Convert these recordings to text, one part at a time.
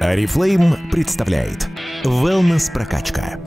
Арифлейм представляет Wellness прокачка.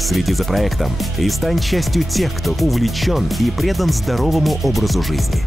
Следи за проектом и стань частью тех, кто увлечен и предан здоровому образу жизни.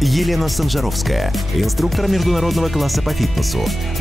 Елена Санжаровская, инструктор международного класса по фитнесу.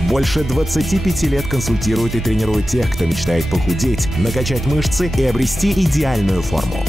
Больше 25 лет консультирует и тренирует тех, кто мечтает похудеть, накачать мышцы и обрести идеальную форму.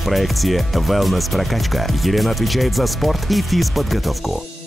В проекте Wellness прокачка Елена отвечает за спорт и физподготовку –